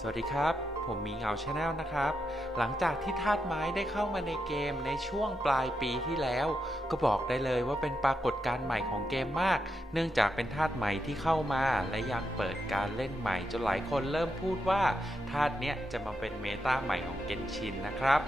สวัสดีครับ ผมมีเงาชาแนลนะครับ หลังจากที่ธาตุไม้ได้เข้ามาในเกมในช่วงปลายปีที่แล้ว ก็บอกได้เลยว่าเป็นปรากฏการณ์ใหม่ของเกมมาก เนื่องจากเป็นธาตุใหม่ที่เข้ามา และยังเปิดการเล่นใหม่จนหลายคนเริ่มพูดว่าธาตุเนี้ยจะมาเป็นเมตาใหม่ของเกนชินนะครับ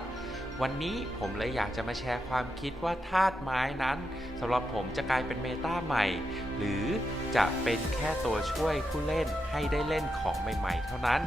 วันนี้ผมเลยอยากจะมาแชร์ความคิดว่าธาตุไม้นั้นสำหรับผมจะกลายเป็นเมตาใหม่ หรือจะเป็นแค่ตัวช่วยผู้เล่นให้ได้เล่นของใหม่ ๆ เท่านั้น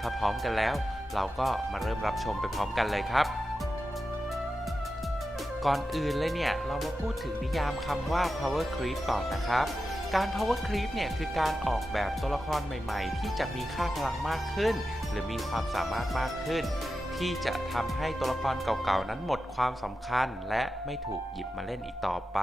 ถ้าพร้อมกันแล้ว เราก็มาเริ่มรับชมไปพร้อมกันเลยครับ ก่อนอื่นเลยเนี่ย เรามาพูดถึงนิยามคำว่า power creep ก่อนนะครับ การ power creep เนี่ยคือการออกแบบตัวละครใหม่ ๆ ที่จะมีค่าพลังมากขึ้น หรือมีความสามารถมากขึ้น ที่จะทำให้ตัวละครเก่าๆนั้นหมดความสำคัญ และไม่ถูกหยิบมาเล่นอีกต่อไป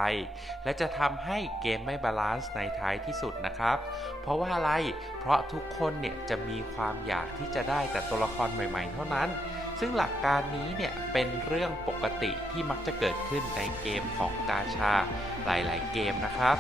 และจะทำให้เกมไม่บาลานซ์ในท้ายที่สุดนะครับ เพราะว่าอะไร เพราะทุกคนเนี่ยจะมีความอยากที่จะได้แต่ตัวละครใหม่ๆ เท่านั้น ซึ่งหลักการนี้เนี่ยเป็นเรื่องปกติที่มักจะเกิดขึ้นในเกมของกาชาหลายๆ เกมนะครับ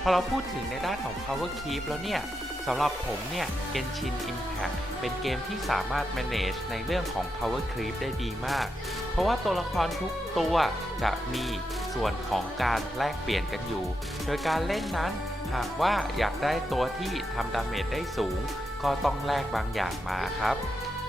พอเราพูดถึงในด้านของ Power Keep แล้วเนี่ย สำหรับผมเนี่ย Genshin Impact เป็นเกมที่สามารถ manage ในเรื่องของ Power Creep ได้ดีมาก เพราะว่าตัวละครทุกตัวจะมีส่วนของการแลกเปลี่ยนกันอยู่ โดยการเล่นนั้นหากว่าอยากได้ตัวที่ทำดาเมจได้สูง ก็ต้องแลกบางอย่างมาครับ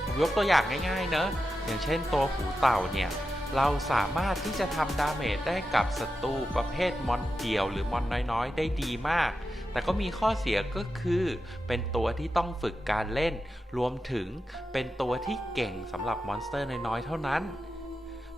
ผมยกตัวอย่างง่ายๆเนอะอย่างเช่นตัวหูเต่าเนี่ย เราสามารถที่จะทำดาเมจได้กับศัตรูประเภทมอนเดี่ยวหรือมอนน้อยๆ ได้ดีมาก แต่ก็มีข้อเสียก็คือ เป็นตัวที่ต้องฝึกการเล่น รวมถึงเป็นตัวที่เก่งสำหรับมอนสเตอร์น้อยๆ เท่านั้น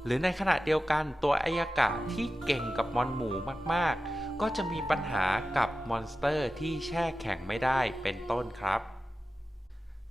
หรือในขณะเดียวกันตัวอายากะที่เก่งกับมอนหมูมากๆ ก็จะมีปัญหากับมอนสเตอร์ที่แช่แข็งไม่ได้เป็นต้นครับ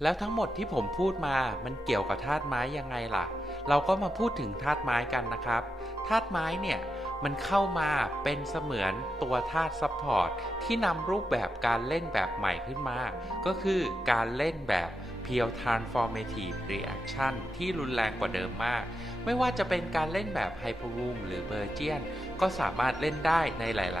แล้วทั้งหมดที่ผมพูดมา มันเกี่ยวกับธาตุไม้ยังไงล่ะ เราก็มาพูดถึงธาตุไม้กันนะครับ ธาตุไม้เนี่ยมันเข้ามาเป็นเสมือนตัวธาตุซัพพอร์ตที่นำรูปแบบการเล่นแบบใหม่ขึ้นมา ก็คือการเล่นแบบ Pure Transformative Reaction ที่รุนแรงกว่าเดิมมาก ไม่ว่าจะเป็นการเล่นแบบ Hyper Room หรือ b e r g i a n ก็สามารถเล่นได้ในหล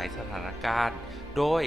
าย ๆ สถานการณ์ โดย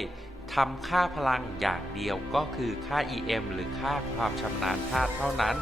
ทำค่าพลังอย่างเดียวก็คือค่า EM หรือค่าความชำนาญธาตุเท่านั้น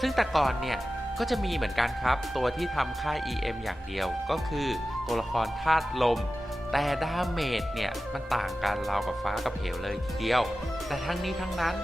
ซึ่งแต่ก่อนเนี่ยก็จะมีเหมือนกันครับ ตัวที่ทำค่า EM อย่างเดียวก็คือตัวละครธาตุลม แต่ดาเมจเนี่ยมันต่างกันราวกับฟ้ากับเหวเลยทีเดียว แต่ทั้งนี้ทั้งนั้น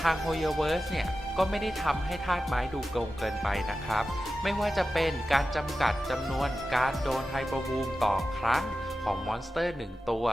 ทาง h o y o v e r s e เนี่ยก็ไม่ได้ทำให้ธาตุไม้ดูโกงเกินไปนะครับ ไม่ว่าจะเป็นการจำกัดจำนวนการโดนไฮเปอร์บูมต่อครั้ง ของมอนสเตอร์ 1 ตัว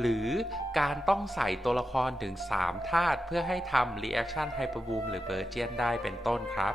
หรือการต้องใส่ตัวละครถึง 3 ธาตุเพื่อให้ทำ Reaction Hyper Boom หรือ b e r g i a n ได้เป็นต้นครับ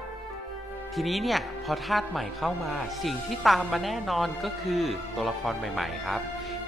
ทีนี้เนี่ย พอธาตุใหม่เข้ามาสิ่งที่ตามมาแน่นอนก็คือตัวละครใหม่ๆครับ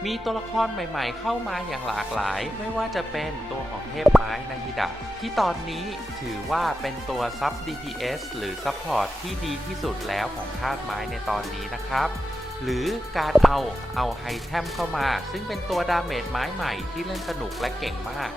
มีตัวละครใหม่ๆ เข้ามาอย่างหลากหลาย ไม่ว่าจะเป็นตัวของเทพไม้นาฮิดะที่ตอนนี้ถือว่าเป็นตัวซับ DPS หรือซัพพอร์ตที่ดีที่สุดแล้วของธาตุไม้ในตอนนี้นะครับ หรือการเอาเอาไฮเทมเข้ามา ซึ่งเป็นตัวดาเมจไม้ใหม่ที่เล่นสนุกและเก่งมาก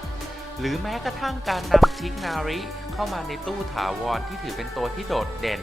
หรือแม้กระทั่งการนำทิกนาริเข้ามาในตู้ถาวรที่ถือเป็นตัวที่โดดเด่น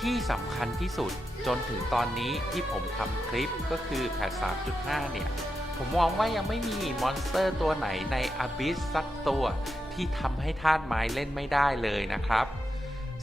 ที่สำคัญที่สุดจนถึงตอนนี้ที่ผมทำคลิปก็คือแพท3.5 เนี่ย ผมมองว่ายังไม่มีมอนสเตอร์ตัวไหนใน Abyss สักตัว ที่ทำให้ธาตุไม้เล่นไม่ได้เลยนะครับ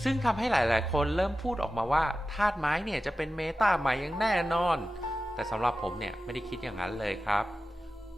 ซึ่งทำให้หลาย ๆ คนเริ่มพูดออกมาว่าธาตุไม้เนี่ยจะเป็นเมตาใหม่อย่างแน่นอน แต่สำหรับผมเนี่ยไม่ได้คิดอย่างนั้นเลยครับ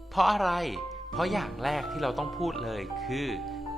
เพราะอะไร เพราะอย่างแรกที่เราต้องพูดเลยคือ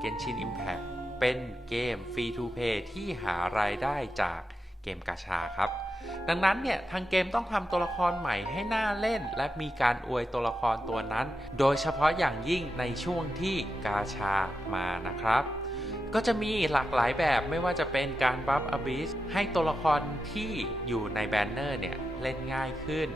Genshin Impact เป็นเกมฟรีทูเพย์ที่หารายได้จากเกมกาชาครับ ดังนั้นเนี่ยทางเกมต้องทำตัวละครใหม่ให้น่าเล่น และมีการอวยตัวละครตัวนั้น โดยเฉพาะอย่างยิ่งในช่วงที่กาชามานะครับ ก็จะมีหลากหลายแบบไม่ว่าจะเป็นการบัฟอบิสให้ตัวละครที่อยู่ในแบนเนอร์เนี่ย เล่นง่ายขึ้น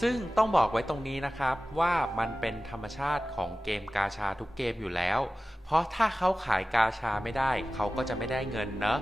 ซึ่งต้องบอกไว้ตรงนี้นะครับว่ามันเป็นธรรมชาติของเกมกาชาทุกเกมอยู่แล้ว เพราะถ้าเขาขายกาชาไม่ได้ เขาก็จะไม่ได้เงินเนอะ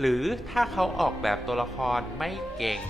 หรือถ้าเขาออกแบบตัวละครไม่เก่ง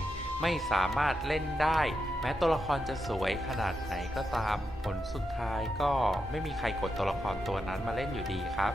ไม่สามารถเล่นได้ แม้ตัวละครจะสวยขนาดไหนก็ตามผลสุดท้ายก็ไม่มีใครกดตัวละครตัวนั้นมาเล่นอยู่ดีครับ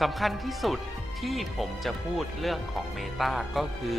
สำคัญที่สุดที่ผมจะพูดเรื่องของเมตาก็คือ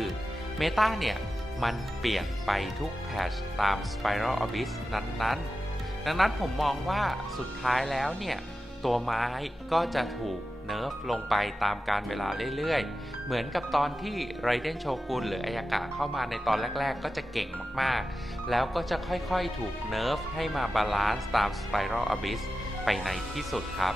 เมตาเนี่ย มันเปลี่ยนไปทุกแพชตาม Spiral Abyss นั้นๆ ดังนั้นผมมองว่าสุดท้ายแล้วเนี่ย ตัวไม้ก็จะถูกเนิร์ฟลงไปตามการเวลาเรื่อยๆ เหมือนกับตอนที่ไรเดนโชกุนหรืออายากะเข้ามาในตอนแรกๆ ก็จะเก่งมากๆ แล้วก็จะค่อยๆ ถูกเนิร์ฟให้มาบาลานซ์ตามสไปรัลอ b ิสไปในที่สุดครับ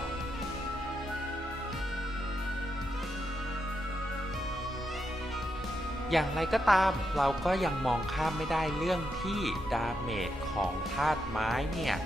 อย่างไรก็ตามเราก็ยังมองข้ามไม่ได้เรื่องที่ดาเมจของธาตุไม้เนี่ย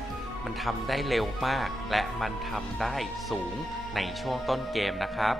มันทำได้เร็วมาก และมันทำได้สูงในช่วงต้นเกมนะครับ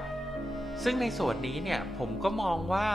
ซึ่งในส่วนนี้เนี่ยผมก็มองว่า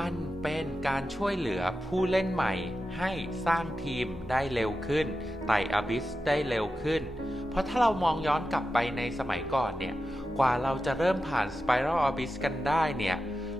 มันเป็นการช่วยเหลือผู้เล่นใหม่ให้สร้างทีมได้เร็วขึ้นไต่อบิสได้เร็วขึ้น เพราะถ้าเรามองย้อนกลับไปในสมัยก่อนเนี่ย กว่าเราจะเริ่มผ่าน Spiral Abyss กันได้เนี่ย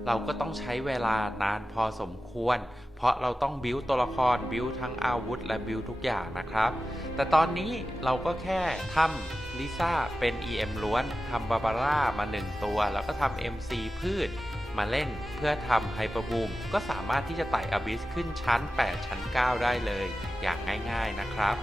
เราก็ต้องใช้เวลานานพอสมควร เพราะเราต้องบิวตัวละครบิวทั้งอาวุธ และบิวทุกอย่างนะครับ แต่ตอนนี้เราก็แค่ทำลิซ่าเป็น EM ล้วนทำบาบาร่ามา 1 ตัว แล้วก็ทำ MC พืชมาเล่นเพื่อทำไฮเปอร์บูมก็สามารถที่จะไต่อบิสขึ้นชั้น 8 ชั้น 9 ได้เลย อย่างง่าย ๆนะครับ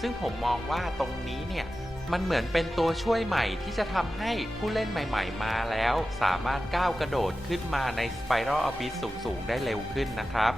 ซึ่งผมมองว่าตรงนี้เนี่ย มันเหมือนเป็นตัวช่วยใหม่ที่จะทำให้ผู้เล่นใหม่ ๆ มาแล้ว สามารถก้าวกระโดดขึ้นมาใน Spiral Abyss สูง ๆ ได้เร็วขึ้นนะครับ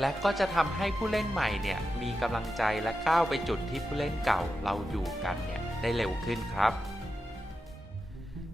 และก็จะทำให้ผู้เล่นใหม่เนี่ยมีกำลังใจและก้าวไปจุดที่ผู้เล่นเก่าเราอยู่กันเนี่ยได้เร็วขึ้นครับ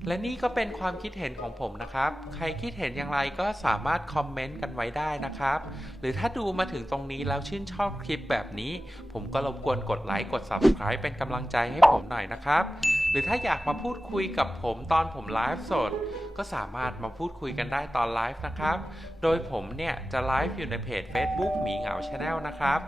และนี่ก็เป็นความคิดเห็นของผมนะครับ ใครคิดเห็นอย่างไรก็สามารถคอมเมนต์กันไว้ได้นะครับ หรือถ้าดูมาถึงตรงนี้แล้วชื่นชอบคลิปแบบนี้ ผมก็รบกวนกดไลค์กด Subscribe เป็นกำลังใจให้ผมหน่อยนะครับ หรือถ้าอยากมาพูดคุยกับผมตอนผมไลฟ์สด ก็สามารถมาพูดคุยกันได้ตอนไลฟ์นะครับ โดยผมเนี่ยจะไลฟ์อยู่ในเพจ Facebook หมีเหงาชาแนลนะครับ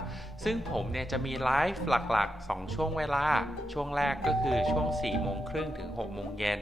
ซึ่งผมเนี่ยจะมีไลฟ์หลักๆ 2 ช่วงเวลา ช่วงแรกก็คือช่วง 4 โมงครึ่งถึง 6 โมงเย็น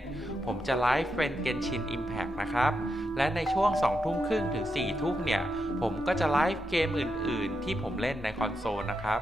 ผมจะไลฟ์เป็น Genshin Impact นะครับ และในช่วง 2 ทุ่มครึ่งถึง 4 ทุ่มเนี่ย ผมก็จะไลฟ์เกมอื่น ๆ ที่ผมเล่นในคอนโซลนะครับ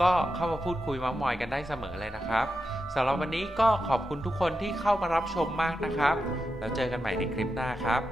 ก็เข้ามาพูดคุยมาท์มอยกันได้เสมอเลยนะครับสำหรับวันนี้ก็ขอบคุณทุกคนที่เข้ามารับชมมากนะครับ แล้วเจอกันใหม่ในคลิปหน้าครับ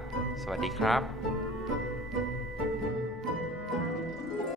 สวัสดีครับ